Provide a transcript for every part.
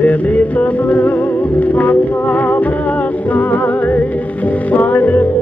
beneath the blue of summer skies. Find it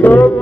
you.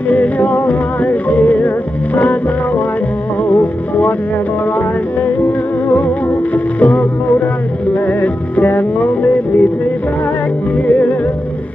In your eyes, dear, and now I know whatever I may do, the road I tread can only lead me back here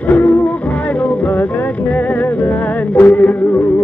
to Heidelberg again and you.